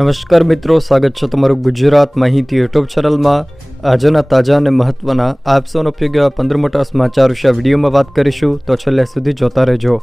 નમસ્કાર મિત્રો, સ્વાગત છે તમારું ગુજરાત માહિતી યુટ્યુબ ચેનલમાં. આજના તાજા અને મહત્વના આપસોનો ઉપયોગ પંદર મોટા સમાચાર વિશે વિડીયોમાં વાત કરીશું, તો છેલ્લે સુધી જોતા રહેજો.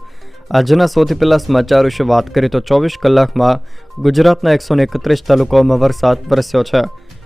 આજના સૌથી પહેલાં સમાચાર વિશે વાત કરીએ, તો ચોવીસ કલાકમાં ગુજરાતના એકસો એકત્રીસ તાલુકાઓમાં વરસાદ વરસ્યો છે.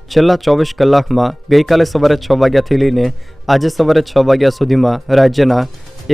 છેલ્લા ચોવીસ કલાકમાં ગઈકાલે સવારે છ વાગ્યાથી લઈને આજે સવારે છ વાગ્યા સુધીમાં રાજ્યના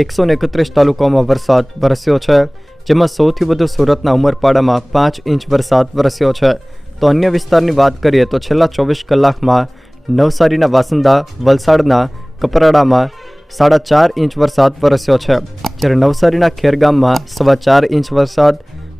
એકસો એકત્રીસ તાલુકાઓમાં વરસાદ વરસ્યો છે. જેમાં સૌથી વધુ સુરતના ઉમરપાડામાં પાંચ ઇંચ વરસાદ વરસ્યો છે. તો અન્ય વિસ્તારની વાત કરીએ તો છેલ્લા ચોવીસ કલાકમાં નવસારીના વાસંદા, વલસાડના કપરાડામાં સાડા ચાર ઇંચ વરસાદ વરસ્યો છે. જ્યારે નવસારીના ખેરગામમાં સવા ચાર ઇંચ વરસાદ,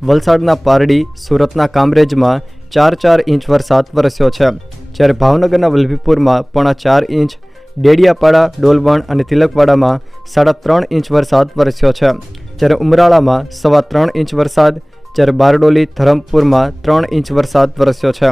વલસાડના પારડી, સુરતના કામરેજમાં ચાર ચાર ઇંચ વરસાદ વરસ્યો છે. જ્યારે ભાવનગરના વલભીપુરમાં પોણા ચાર ઇંચ, ડેડિયાપાડા, ડોલવણ અને તિલકવાડામાં સાડા ત્રણ ઇંચ વરસાદ વરસ્યો છે. જ્યારે ઉમરાળામાં સવા ત્રણ ઇંચ વરસાદ, જ્યારે બારડોલી, ધરમપુરમાં ત્રણ ઇંચ વરસાદ વરસ્યો છે.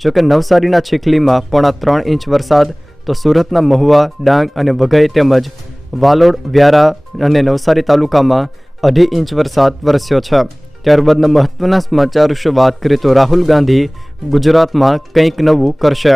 જોકે નવસારીના ચીખલીમાં પોણા ત્રણ ઇંચ વરસાદ, તો સુરતના મહુવા, ડાંગ અને વઘઈ તેમજ વાલોડ, વ્યારા અને નવસારી તાલુકામાં અઢી ઇંચ વરસાદ વરસ્યો છે. ત્યારબાદના મહત્વના સમાચાર વિશે વાત કરીએ તો રાહુલ ગાંધી ગુજરાતમાં કંઈક નવું કરશે.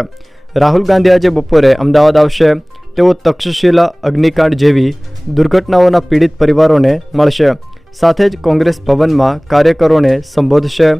રાહુલ ગાંધી આજે બપોરે અમદાવાદ આવશે. તેઓ તક્ષશિલા, અગ્નિકાંડ જેવી દુર્ઘટનાઓના પીડિત પરિવારોને મળશે. સાથે જ કોંગ્રેસ ભવનમાં કાર્યકરોને સંબોધશે.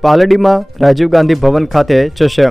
પાલડીમાં રાજીવ ગાંધી ભવન ખાતે જશે.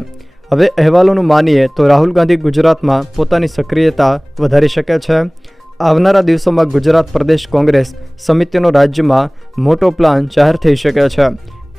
હવે અહેવાલોનું માનીએ તો રાહુલ ગાંધી ગુજરાતમાં પોતાની સક્રિયતા વધારી શકે છે. આવનારા દિવસોમાં ગુજરાત પ્રદેશ કોંગ્રેસ સમિતિનો રાજ્યમાં મોટો પ્લાન જાહેર થઈ શકે છે.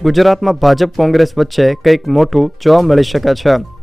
ગુજરાતમાં ભાજપ કોંગ્રેસ વચ્ચે કંઈક મોટું જોવા મળી શકે છે.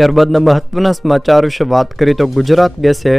ત્યારબાદના મહત્વના સમાચાર વિશે વાત કરીએ તો ગુજરાત ગેસે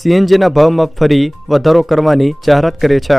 સીએનજીના ભાવમાં ફરી વધારો કરવાની જાહેરાત કરી છે.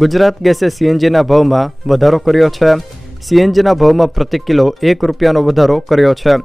ગુજરાત ગેસે સીએનજીના ભાવમાં વધારો કર્યો છે. સીએનજીના ભાવમાં પ્રતિ કિલો એક રૂપિયાનો વધારો કર્યો છે.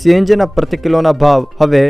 સીએનજીના પ્રતિ કિલોના ભાવ હવે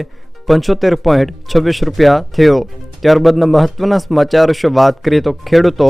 પંચોતેર પોઈન્ટ છવ્વીસ રૂપિયા થયો. ત્યારબાદના મહત્વના સમાચાર વિશે વાત કરીએ તો ખેડૂતો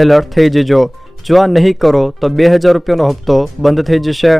એલર્ટ થઈ જજો. જો આ નહીં કરો તો બે હજાર રૂપિયાનો હપ્તો બંધ થઈ જશે.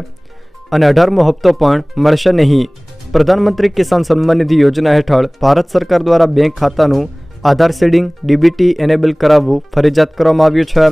અને અઢારમો હપ્તો પણ મળશે નહીં. પ્રધાનમંત્રી કિસાન સન્માન નિધિ યોજના હેઠળ ભારત સરકાર દ્વારા બેંક ખાતાનું આધાર શેડિંગ ડીબીટી એનેબલ કરાવવું ફરજિયાત કરવામાં આવ્યું છે.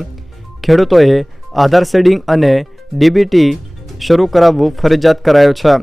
ખેડૂતોએ આધાર શેડિંગ અને ડીબીટી શરૂ કરાવવું ફરજિયાત કરાયો છે.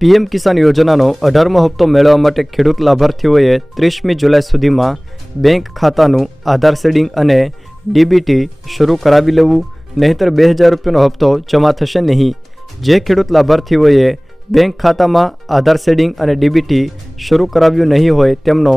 પીએમ કિસાન યોજનાનો અઢારમો હપ્તો મેળવવા માટે ખેડૂત લાભાર્થીઓએ ત્રીસમી જુલાઈ સુધીમાં બેંક ખાતાનું આધાર શેડિંગ અને ડીબીટી શરૂ કરાવી લેવું, નહીંતર બે હજાર રૂપિયાનો હપ્તો જમા થશે નહીં. જે ખેડૂત લાભાર્થીઓએ બેંક ખાતામાં આધાર શેડિંગ અને ડીબીટી શરૂ કરાવ્યું નહીં હોય તેમનો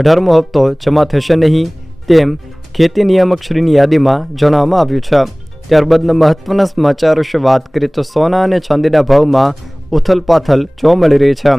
અઢારમો હપ્તો જમા થશે નહીં તેમ ખેતી નિયામક શ્રીની યાદીમાં જણાવવામાં આવ્યું છે. ત્યારબાદના મહત્વના સમાચાર વિશે વાત કરીએ તો સોના અને ચાંદીના ભાવમાં ઉથલપાથલ જોવા મળી રહી છે.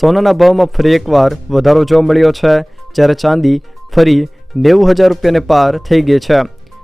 સોનાના ભાવમાં ફરી એકવાર વધારો જોવા મળ્યો છે, જ્યારે ચાંદી ફરી નેવું હજાર રૂપિયાને પાર થઈ ગઈ છે.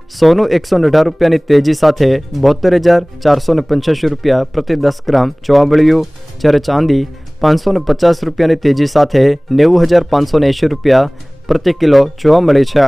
સોનું એકસો અઢાર રૂપિયાની તેજી સાથે બોતેર હજાર ચારસો પંચ્યાસી રૂપિયા પ્રતિ દસ ગ્રામ જોવા મળ્યું. જ્યારે ચાંદી પાંચસો પચાસ રૂપિયાની તેજી સાથે નેવું હજાર પાંચસો એંશી રૂપિયા પ્રતિ કિલો જોવા મળી છે.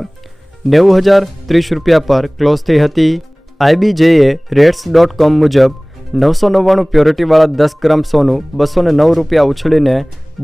નેવું હજાર ત્રીસ રૂપિયા પર ક્લોઝ થઈ હતી. આઈબીજેએ રેટ્સ ડોટ કોમ મુજબ નવસો નવ્વાણું પ્યોરિટીવાળા દસ ગ્રામ સોનું બસો નવ રૂપિયા ઉછળીને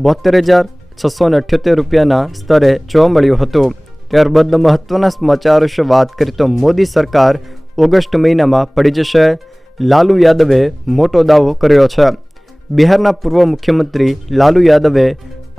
બોતેર હજાર છસો અઠ્યોતેર રૂપિયાના સ્તરે જોવા મળ્યું હતું. ત્યારબાદના મહત્વના સમાચાર વિશે વાત કરીએ તો મોદી સરકાર ઓગસ્ટ મહિનામાં પડી જશે. લાલુ યાદવે મોટો દાવો કર્યો છે. બિહારના પૂર્વ મુખ્યમંત્રી લાલુ યાદવે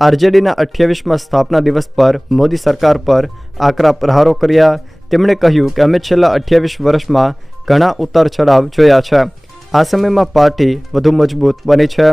આરજેડીના અઠ્યાવીસમાં સ્થાપના દિવસ પર મોદી સરકાર પર આકરા પ્રહારો કર્યા. તેમણે કહ્યું કે અમે છેલ્લા અઠ્યાવીસ વર્ષમાં ઘણા ઉતાર ચઢાવ જોયા છે. આ સમયમાં પાર્ટી વધુ મજબૂત બની છે.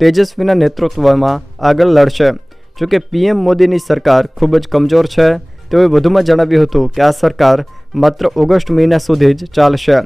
તેજસ્વીના નેતૃત્વમાં આગળ લડશે. જોકે પીએમ મોદીની સરકાર ખૂબ જ કમજોર છે. તેઓએ વધુમાં જણાવ્યું હતું કે આ સરકાર માત્ર ઓગસ્ટ મહિના સુધી જ ચાલશે.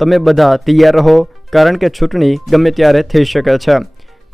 તમે બધા તૈયાર રહો, કારણ કે ચૂંટણી ગમે ત્યારે થઈ શકે છે.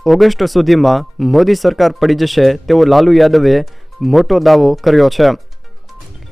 ઓગસ્ટ સુધીમાં મોદી સરકાર પડી જશે તેવો લાલુ યાદવે મોટો દાવો કર્યો છે.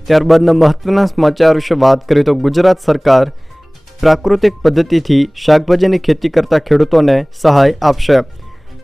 ત્યારબાદના મહત્વના સમાચાર વિશે વાત કરીએ તો ગુજરાત સરકાર પ્રાકૃતિક પદ્ધતિથી શાકભાજીની ખેતી કરતા ખેડૂતોને સહાય આપશે.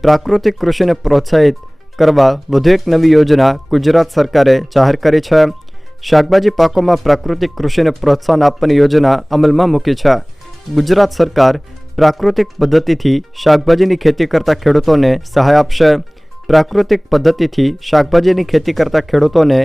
પ્રાકૃતિક કૃષિને પ્રોત્સાહિત કરવા વધુ એક નવી યોજના ગુજરાત સરકારે જાહેર કરી છે. શાકભાજી પાકોમાં પ્રાકૃતિક કૃષિને પ્રોત્સાહન આપવાની યોજના અમલમાં મૂકી છે. ગુજરાત સરકાર પ્રાકૃતિક પદ્ધતિથી શાકભાજીની ખેતી કરતા ખેડૂતોને સહાય આપશે. પ્રાકૃતિક પદ્ધતિથી શાકભાજીની ખેતી કરતા ખેડૂતોને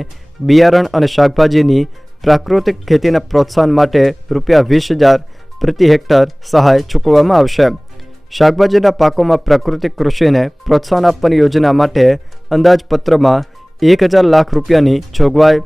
બિયારણ અને શાકભાજીની પ્રાકૃતિક ખેતીના પ્રોત્સાહન માટે રૂપિયા વીસ હજાર પ્રતિ હેક્ટર સહાય ચૂકવવામાં આવશે. શાકભાજીના પાકોમાં પ્રાકૃતિક કૃષિને પ્રોત્સાહન આપવાની યોજના માટે અંદાજપત્રમાં એક હજાર લાખ રૂપિયાની જોગવાઈ.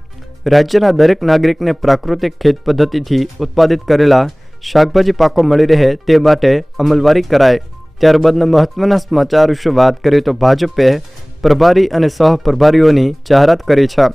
રાજ્યના દરેક નાગરિકને પ્રાકૃતિક ખેત પદ્ધતિથી ઉત્પાદિત કરેલા શાકભાજી પાકો મળી રહે તે માટે અમલવારી કરાય. ત્યારબાદના મહત્વના સમાચાર વિશે વાત કરીએ તો ભાજપે પ્રભારી અને સહપ્રભારીઓની જાહેરાત કરી છે.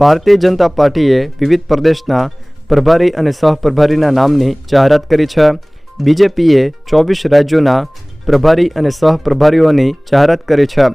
ભારતીય જનતા પાર્ટીએ વિવિધ પ્રદેશના પ્રભારી અને સહપ્રભારીના નામની જાહેરાત કરી છે. બીજેપીએ ચોવીસ રાજ્યોના પ્રભારી અને સહપ્રભારીઓની જાહેરાત કરી છે.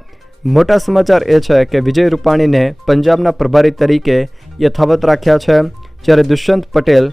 મોટા સમાચાર એ છે કે વિજય રૂપાણીને પંજાબના પ્રભારી તરીકે યથાવત રાખ્યા છે, જ્યારે દુષ્યંત પટેલ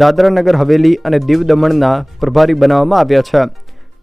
દાદરાનગર હવેલી અને દીવ દમણના પ્રભારી બનાવવામાં આવ્યા છે.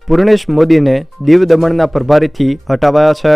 પૂર્ણેશ મોદીને દીવ દમણના પ્રભારીથી હટાવાયા છે,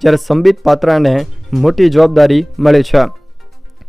જ્યારે સંબિત પાત્રાને મોટી જવાબદારી મળી છે.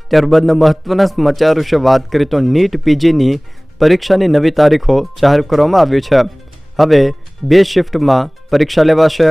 ત્યારબાદના મહત્વના સમાચાર વિશે વાત કરીએ તો નીટ પીજીની પરીક્ષાની નવી તારીખો જાહેર કરવામાં આવી છે. હવે બે શિફ્ટમાં પરીક્ષા લેવાશે.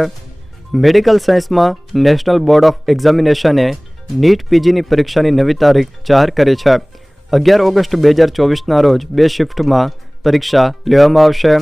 મેડિકલ સાયન્સમાં નેશનલ બોર્ડ ઓફ એક્ઝામિનેશને નીટ પીજીની પરીક્ષાની નવી તારીખ જાહેર કરી છે. અગિયાર ઓગસ્ટ બે હજાર ચોવીસના રોજ બે શિફ્ટમાં પરીક્ષા લેવામાં આવશે.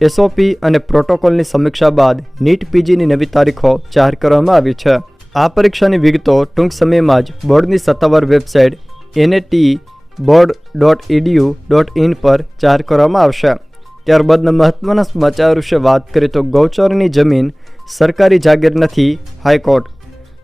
એસઓપી અને પ્રોટોકોલની સમીક્ષા બાદ નીટ પીજીની નવી તારીખો જાહેર કરવામાં આવી છે. આ પરીક્ષાની વિગતો ટૂંક સમયમાં જ બોર્ડની સત્તાવાર website NAT board dot EDU dot in પર જાહેર કરવામાં આવશે. ત્યારબાદના મહત્વના સમાચાર વિશે વાત કરીએ તો ગૌચરની જમીન સરકારી જાગીર નથી, હાઈકોર્ટ.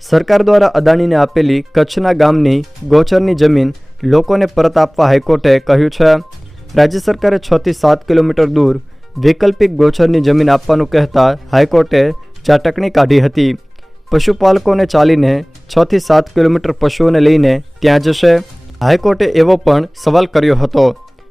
સરકાર દ્વારા અદાણીને આપેલી કચ્છના ગામની ગૌચરની જમીન લોકોને પરત આપવા હાઈકોર્ટે કહ્યું છે. રાજ્ય સરકારે છથી સાત કિલોમીટર દૂર વૈકલ્પિક ગૌચરની જમીન આપવાનું કહેતા હાઈકોર્ટે ચાટકણી કાઢી હતી. પશુપાલકોને ચાલીને છથી સાત કિલોમીટર પશુઓને લઈને ત્યાં જશે. હાઈકોર્ટે એવો પણ સવાલ કર્યો હતો.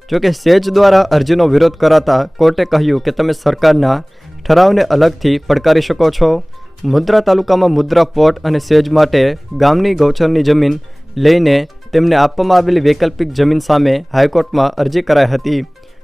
જોકે સેજ દ્વારા અરજીનો વિરોધ કરાતા કોર્ટે કહ્યું કે તમે સરકારના ઠરાવને અલગથી પડકારી શકો છો. મુદ્રા તાલુકામાં મુદ્રા પોર્ટ અને સેજ માટે ગામની ગૌચરની જમીન લઈને તેમને આપવામાં આવેલી વૈકલ્પિક જમીન સામે હાઈકોર્ટમાં અરજી કરાઈ હતી.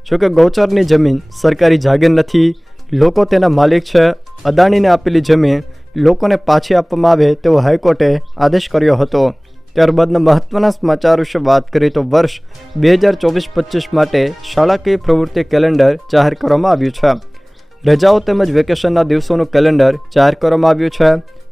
જોકે ગૌચરની જમીન સરકારી જાગીર નથી, લોકો તેના માલિક છે, અદાણીને આપેલી જમીન લોકોને પાછી આપવામાં આવે તેવો હાઈકોર્ટે આદેશ કર્યો હતો. ત્યારબાદના મહત્વના સમાચાર વિશે વાત કરીએ તો વર્ષ બે હજાર ચોવીસ પચીસ માટે શાળાકીય પ્રવૃત્તિ કેલેન્ડર જાહેર કરવામાં આવ્યું છે. રજાઓ તેમજ વેકેશનના દિવસોનું કેલેન્ડર જાહેર કરવામાં આવ્યું છે.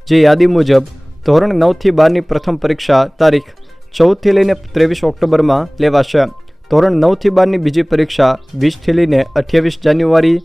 જે યાદી મુજબ, ધોરણ નવથી બારની પ્રથમ પરીક્ષા તારીખ ચૌદથી લઈને ત્રેવીસ ઓક્ટોબરમાં લેવાશે. ધોરણ નવથી બારની બીજી પરીક્ષા વીસથી લઈને અઠ્યાવીસ જાન્યુઆરી.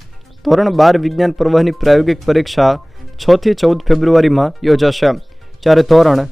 ધોરણ બાર વિજ્ઞાન પ્રવાહની પ્રાયોગિક પરીક્ષા છથી ચૌદ ફેબ્રુઆરીમાં યોજાશે. જ્યારે ધોરણ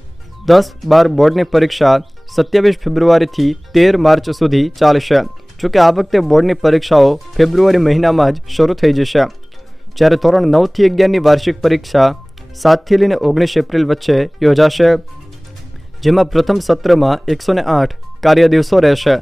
દસ બાર બોર્ડની પરીક્ષા સત્યાવીસ ફેબ્રુઆરીથી તેર માર્ચ સુધી ચાલશે. જોકે આ વખતે બોર્ડની પરીક્ષાઓ ફેબ્રુઆરી મહિનામાં જ શરૂ થઈ જશે. જ્યારે ધોરણ નવથી અગિયારની વાર્ષિક પરીક્ષા સાતથી લઈને ઓગણીસ એપ્રિલ વચ્ચે યોજાશે, જેમાં પ્રથમ સત્રમાં એકસો આઠ કાર્ય દિવસો રહેશે.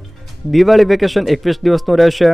દિવાળી વેકેશન એકવીસ દિવસનું રહેશે.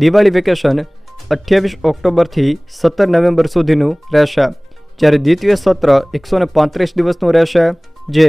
દિવાળી વેકેશન અઠ્યાવીસ ઓક્ટોબરથી સત્તર નવેમ્બર સુધીનું રહેશે. જ્યારે દ્વિતીય સત્ર એકસો ને પાંત્રીસ દિવસનું રહેશે. જે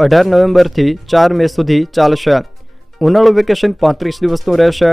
અઢાર નવેમ્બરથી ચાર મે સુધી ચાલશે. ઉનાળુ વેકેશન પાંત્રીસ દિવસનું રહેશે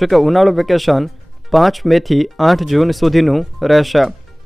જોકે ઉનાળુ વેકેશન પાંચ મેથી આઠ જૂન સુધીનું રહેશે.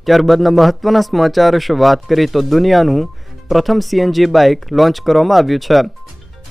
ત્યારબાદના મહત્ત્વના સમાચાર વિશે વાત કરીએ તો દુનિયાનું પ્રથમ સીએનજી બાઇક લોન્ચ કરવામાં આવ્યું છે.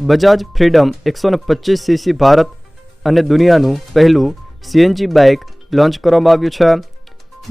બજાજ ફ્રીડમ એકસો ને પચીસ સીસી ભારત અને દુનિયાનું પહેલું સીએનજી બાઇક લોન્ચ કરવામાં આવ્યું છે.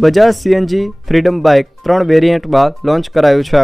બજાજ સીએનજી ફ્રીડમ બાઇક ત્રણ વેરિયન્ટમાં લોન્ચ કરાયું છે.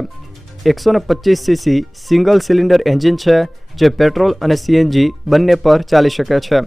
એકસો ને પચીસ સીસી સિંગલ સિલિન્ડર એન્જિન છે, જે પેટ્રોલ અને સીએનજી બંને પર ચાલી શકે છે.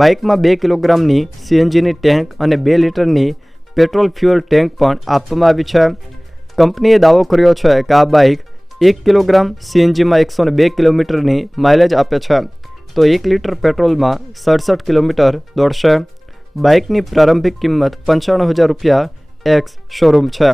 બાઇકમાં બે કિલોગ્રામની સીએનજીની ટેન્ક અને બે લીટરની પેટ્રોલ ફ્યુઅલ ટેન્ક પણ આપવામાં આવી છે. કંપનીએ દાવો કર્યો છે કે આ બાઇક એક કિલોગ્રામ સીએનજીમાં એકસો બે કિલોમીટરની માઇલેજ આપે છે. તો એક લીટર પેટ્રોલમાં સડસઠ કિલોમીટર દોડશે. બાઇકની પ્રારંભિક કિંમત પંચાણું હજાર રૂપિયા એક્સ શોરૂમ છે.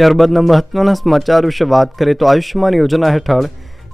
ત્યારબાદના મહત્વના સમાચાર વિશે વાત કરીએ તો આયુષ્યમાન યોજના હેઠળ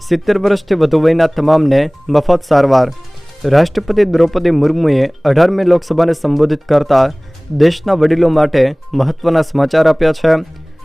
સિત્તેર વર્ષથી વધુ વયના તમામને મફત સારવાર. રાષ્ટ્રપતિ દ્રૌપદી મુર્મુએ અઢારમી લોકસભાને સંબોધિત કરતા દેશના વડીલો માટે મહત્ત્વના સમાચાર આપ્યા છે.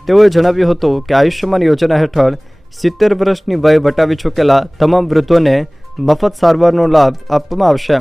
તેઓએ જણાવ્યું હતું કે આયુષ્યમાન યોજના હેઠળ સિત્તેર વર્ષની વય વટાવી ચૂકેલા તમામ વૃદ્ધોને મફત સારવારનો લાભ આપવામાં આવશે.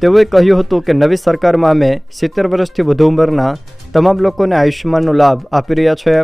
તેઓએ કહ્યું હતું કે નવી સરકારમાં અમે સિત્તેર વર્ષથી વધુ ઉંમરના તમામ લોકોને આયુષ્યમાનનો લાભ આપી રહ્યા છે.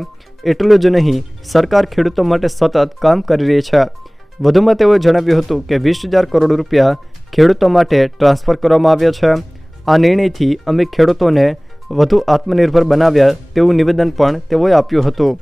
એટલું જ નહીં, સરકાર ખેડૂતો માટે સતત કામ કરી રહી છે. વધુમાં તેઓએ જણાવ્યું હતું કે વીસ હજાર કરોડ રૂપિયા ખેડૂતો માટે ટ્રાન્સફર કરવામાં આવ્યા છે. આ નિર્ણયથી અમે ખેડૂતોને વધુ આત્મનિર્ભર બનાવ્યા તેવું નિવેદન પણ તેઓએ આપ્યું હતું.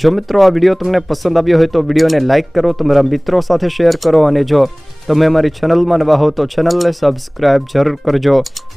જો મિત્રો આ વીડિયો તમને પસંદ આવ્યો હોય તો વિડીયોને લાઇક કરો, તમારા મિત્રો સાથે શેર કરો અને જો તમે અમારી ચેનલમાં નવા હો તો ચેનલને સબસ્ક્રાઈબ જરૂર કરજો,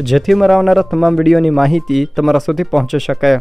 જેથી મારા આવનારા તમામ વિડીયોની માહિતી તમારા સુધી પહોંચી શકે.